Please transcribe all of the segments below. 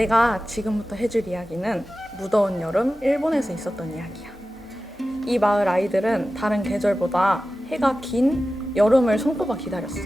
내가 지금부터 해줄 이야기는 무더운 여름 일본에서 있었던 이야기야. 이 마을 아이들은 다른 계절보다 해가 긴 여름을 손꼽아 기다렸어.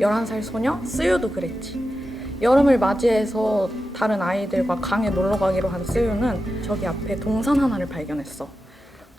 11살 소녀 스유도 그랬지. 여름을 맞이해서 다른 아이들과 강에 놀러 가기로 한 스유는 저기 앞에 동산 하나를 발견했어.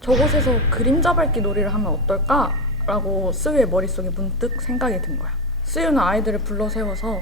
저곳에서 그림자 밟기 놀이를 하면 어떨까? 라고 스유의 머릿속에 문득 생각이 든 거야. 스유는 아이들을 불러 세워서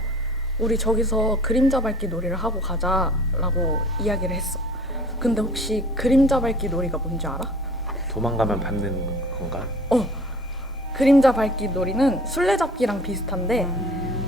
우리 저기서 그림자 밟기 놀이를 하고 가자라고 이야기를 했어. 근데 혹시 그림자 밟기 놀이가 뭔지 알아? 도망가면 받는 건가? 어. 그림자 밟기 놀이는 술래잡기랑 비슷한데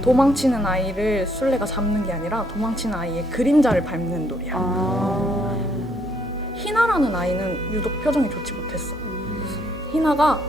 도망치는 아이를 술래가 잡는 게 아니라 도망치는 아이의 그림자를 밟는 놀이야. 희나라는 아이는 유독 표정이 좋지 못했어. 희나가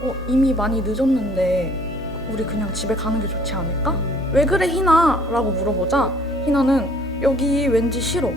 어, 이미 많이 늦었는데 우리 그냥 집에 가는 게 좋지 않을까? 왜 그래 희나? 라고 물어보자 희나는 여기 왠지 싫어.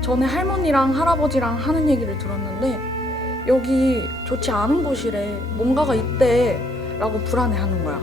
전에 할머니랑 할아버지랑 하는 얘기를 들었는데 여기 좋지 않은 곳이래. 뭔가가 있대. 라고 불안해하는 거야.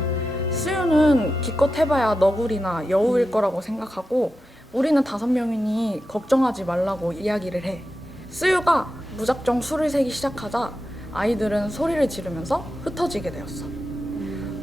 수유는 기껏 해봐야 너구리나 여우일 거라고 생각하고 우리는 다섯 명이니 걱정하지 말라고 이야기를 해. 수유가 무작정 술을 세기 시작하자 아이들은 소리를 지르면서 흩어지게 되었어.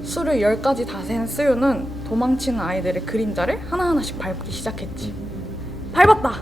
술을 열 가지 다 센 수유는 도망치는 아이들의 그림자를 하나하나씩 밟기 시작했지. 밟았다!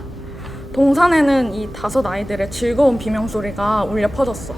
동산에는 이 다섯 아이들의 즐거운 비명 소리가 울려 퍼졌어.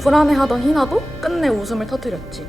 불안해하던 희나도 끝내 웃음을 터뜨렸지.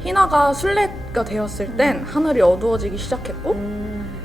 희나가 술래가 되었을 땐 하늘이 어두워지기 시작했고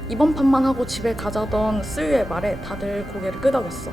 이번 판만 하고 집에 가자던 스유의 말에 다들 고개를 끄덕였어.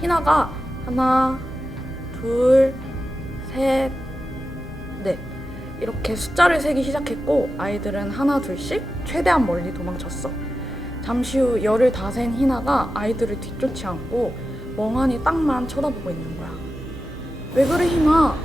희나가 하나, 둘, 셋, 넷 이렇게 숫자를 세기 시작했고 아이들은 하나 둘씩 최대한 멀리 도망쳤어. 잠시 후 열을 다 센 희나가 아이들을 뒤쫓지 않고 멍하니 땅만 쳐다보고 있는 거야. 왜 그래 희나?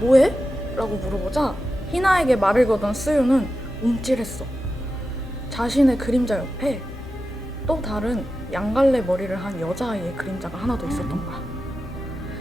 뭐해? 라고 물어보자 희나에게 말을 거던 스유는 움찔했어. 자신의 그림자 옆에 또 다른 양갈래 머리를 한 여자아이의 그림자가 하나 더 있었던 거야.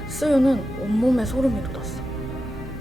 스유는 온몸에 소름이 돋았어.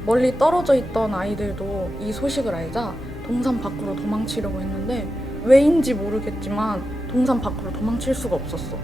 멀리 떨어져 있던 아이들도 이 소식을 알자 동산 밖으로 도망치려고 했는데 왜인지 모르겠지만 동산 밖으로 도망칠 수가 없었어.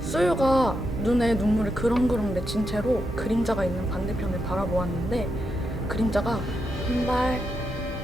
수유가 눈에 눈물을 그렁그렁 맺힌 채로 그림자가 있는 반대편을 바라보았는데 그림자가 한 발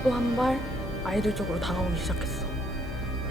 또 한 발 아이들 쪽으로 다가오기 시작했어.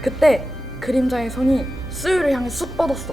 그때 그림자의 손이 수유를 향해 쑥 뻗었어.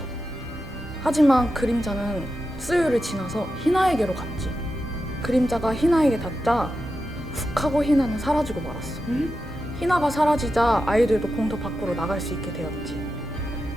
하지만 그림자는 수유를 지나서 희나에게로 갔지. 그림자가 희나에게 닿자 훅 하고 희나는 사라지고 말았어. 희나가 사라지자 아이들도 공터 밖으로 나갈 수 있게 되었지.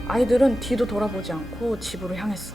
아이들은 뒤도 돌아보지 않고 집으로 향했어.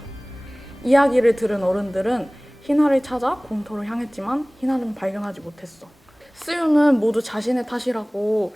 이야기를 들은 어른들은 희나를 찾아 공터로 향했지만 희나는 발견하지 못했어. 스유는 모두 자신의 탓이라고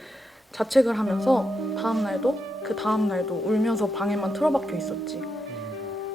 자책을 하면서 다음 날도 그 다음 날도 울면서 방에만 틀어박혀 있었지.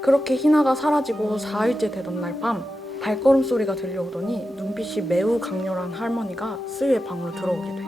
그렇게 희나가 사라지고 4일째 되던 날 밤 발걸음 소리가 들려오더니 눈빛이 매우 강렬한 할머니가 스유의 방으로 들어오게 돼.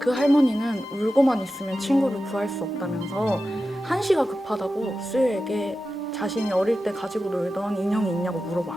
그 할머니는 울고만 있으면 친구를 구할 수 없다면서 한시가 급하다고 수유에게 자신이 어릴 때 가지고 놀던 인형이 있냐고 물어봐.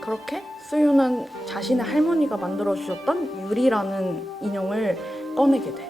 그렇게 수유는 자신의 할머니가 만들어 주셨던 유리라는 인형을 꺼내게 돼.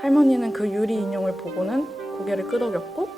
할머니는 그 유리 인형을 보고는 고개를 끄덕였고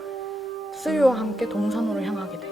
수유와 함께 동산으로 향하게 돼.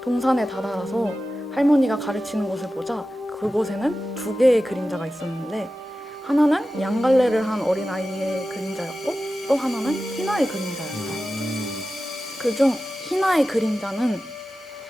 동산에 다다라서 할머니가 가르치는 곳을 보자 그곳에는 두 개의 그림자가 있었는데 하나는 양갈래를 한 어린 아이의 그림자였고 또 하나는 희나의 그림자였어. 그중 희나의 그림자는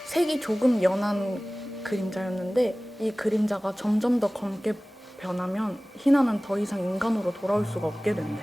색이 조금 연한 그림자였는데 이 그림자가 점점 더 검게 변하면 희나는 더 이상 인간으로 돌아올 수가 없게 된대.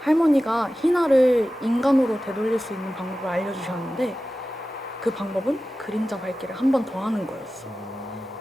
할머니가 희나를 인간으로 되돌릴 수 있는 방법을 알려주셨는데 그 방법은 그림자 밟기를 한 번 더 하는 거였어.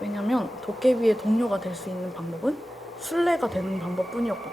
왜냐면 도깨비의 동료가 될 수 있는 방법은 술래가 되는 방법뿐이었거든.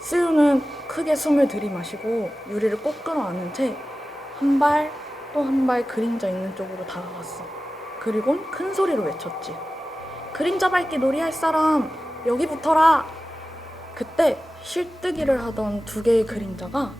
스유는 크게 숨을 들이마시고 유리를 꼭 끌어안은 채 한 발 또 한 발 그림자 있는 쪽으로 다가갔어. 그리곤 큰 소리로 외쳤지. 그림자 밟기 놀이할 사람 여기 붙어라. 그때 실뜨기를 하던 두 개의 그림자가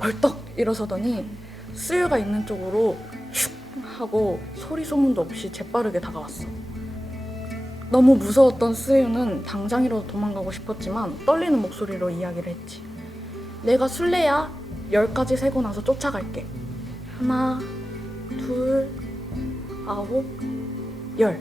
벌떡 일어서더니 수유가 있는 쪽으로 슉 하고 소리 소문도 없이 재빠르게 다가왔어. 너무 무서웠던 스유는 당장이라도 도망가고 싶었지만 떨리는 목소리로 이야기를 했지. 내가 술래야 열까지 세고 나서 쫓아갈게. 하나, 둘, 아홉, 열.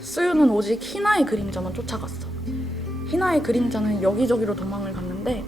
수유는 오직 희나의 그림자만 쫓아갔어. 희나의 그림자는 여기저기로 도망을 갔는데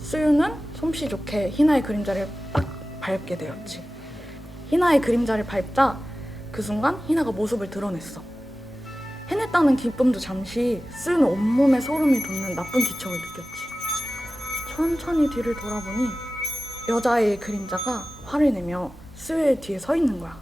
수유는 솜씨 좋게 희나의 그림자를 딱 밟게 되었지. 희나의 그림자를 밟자 그 순간 희나가 모습을 드러냈어. 해냈다는 기쁨도 잠시 수유는 온몸에 소름이 돋는 나쁜 기척을 느꼈지. 천천히 뒤를 돌아보니 여자의 그림자가 화를 내며 수유의 뒤에 서 있는 거야.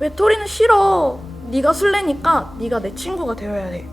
외톨이는 싫어. 네가 술래니까 네가 내 친구가 되어야 해.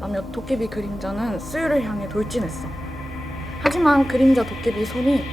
라며 도깨비 그림자는 수유를 향해 돌진했어. 하지만 그림자 도깨비 손이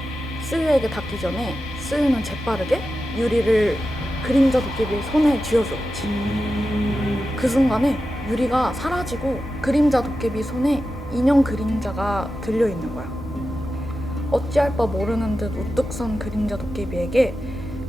수유에게 닿기 전에 수유는 재빠르게 유리를 그림자 도깨비 손에 쥐어주었지. 그 순간에 유리가 사라지고 그림자 도깨비 손에 인형 그림자가 들려 있는 거야. 어찌할 바 모르는 듯 우뚝 선 그림자 도깨비에게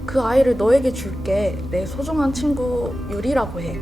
그 아이를 너에게 줄게 내 소중한 친구 유리라고 해.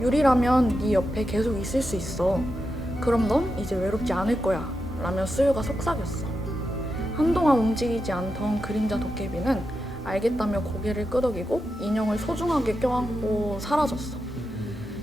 유리라면 네 옆에 계속 있을 수 있어. 그럼 넌 이제 외롭지 않을 거야. 라며 수유가 속삭였어. 한동안 움직이지 않던 그림자 도깨비는 알겠다며 고개를 끄덕이고 인형을 소중하게 껴안고 사라졌어.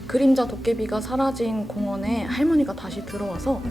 그림자 도깨비가 사라진 공원에 할머니가 다시 들어와서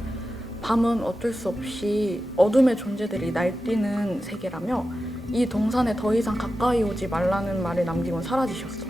밤은 어쩔 수 없이 어둠의 존재들이 날뛰는 세계라며 이 동산에 더 이상 가까이 오지 말라는 말을 남기고 사라지셨어.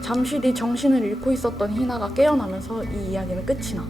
잠시 뒤 정신을 잃고 있었던 희나가 깨어나면서 이 이야기는 끝이 나.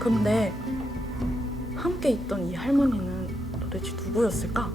근데 함께 있던 이 할머니는 도대체 누구였을까?